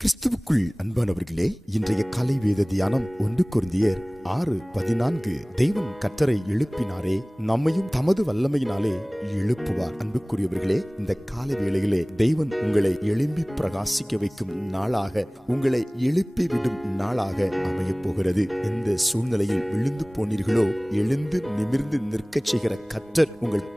கிறிஸ்துவுக்குள் அன்பானவர்களே இன்றைய கலை வேத தியானம் ஒன்று குருந்தியர் ஆறு பதினான்கு தெய்வம் கற்றரை எழுப்பினாரே நம்மையும் தமது வல்லமையினாலே எழுப்புவார். அன்புக்குரியவர்களே இந்த கால வேளையிலே தெய்வன் உங்களை எழும்பி பிரகாசிக்க வைக்கும் நாளாக உங்களை எழுப்பி விடும் நாளாக அமைய போகிறது எந்த சூழ்நிலையில் விழுந்து போனீர்களோ எழுந்து நிமிர்ந்து நிற்கச் செய்கிற கற்றர் உங்கள்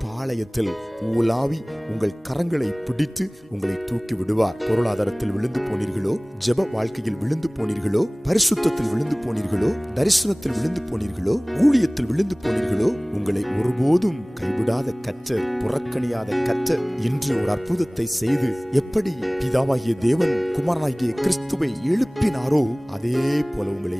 பாளையத்தில் உலாவி உங்கள் கரங்களை பிடித்து உங்களை தூக்கி விடுவார். பொருளாதாரத்தில் விழுந்து போனீர்களோ ஜெப வாழ்க்கையில் விழுந்து போனீர்களோ பரிசுத்தத்தில் விழுந்து போனீர்களோ தரிசன விசுவாசத்தில் விழுந்து போனீர்களோ ஊழியத்தில் விழுந்து போனீர்களோ உங்களை ஒருபோதும் கைவிடாத கற்றர் புறக்கணியாத கற்றர் இன்று ஒரு அற்புதத்தை செய்து எப்படி பிதாவாகிய தேவன் குமாரனாகிய கிறிஸ்துவை எழுப்பினாரோ அதே போல உங்களை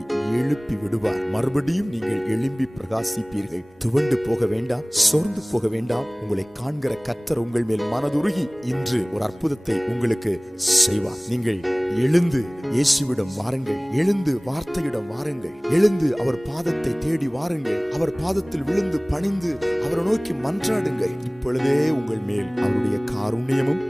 எழுப்பி விடுவார். மறுபடியும் நீங்கள் எழும்பி பிரகாசிப்பீர்கள். துவண்டு போக வேண்டாம் சோர்ந்து போக வேண்டாம். உங்களை காண்கிற கத்தர் உங்கள் மேல் மனதுருகி இன்று ஒரு அற்புதத்தை உங்களுக்கு செய்வார். நீங்கள் எழுந்து இயேசுவிடம் வாருங்கள். எழுந்து வார்த்தையிடம் வாருங்கள். எழுந்து அவர் பாதத்தை தேடி வாருங்கள். அவர் பாதத்தில் விழுந்து பணிந்து அவரை நோக்கி மன்றாடுங்கள். இப்பொழுதே உங்கள் மேல் அவருடைய காருண்யமும்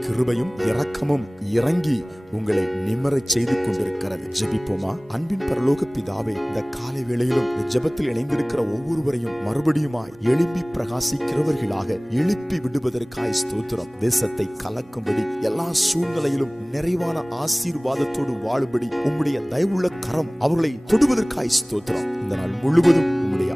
கிருபையும் இரக்கமும் இறங்கி உங்களை நிம்மரச் செய்து கொண்டிருக்கிறது. ஜெபிப்போமா? அன்பின் பரலோக பிதாவே இந்த காலை வேளையிலும் இந்த ஜெபத்தில் இணைந்திருக்கிற ஒவ்வொருவரையும் மறுபடியுமாய் எழுப்பி பிரகாசிக்கிறவர்களாக எழுப்பி விடுவதற்காய் ஸ்தோத்திரம். தேசத்தை கலக்கும்படி எல்லா சூழ்நிலையிலும் நிறைவான ஆசீர்வாதத்தோடு வாழும்படி உம்முடைய தயவுள்ள கரம் அவர்களை தொடுவதற்காய் ஸ்தோத்திரம். இந்த நாள் முழுவதும் உம்முடைய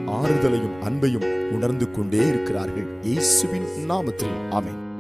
ஆறுதலையும் அன்பையும் உணர்ந்து கொண்டே இருக்கிறார்கள். இயேசுவின் நாமத்தில். ஆமென்.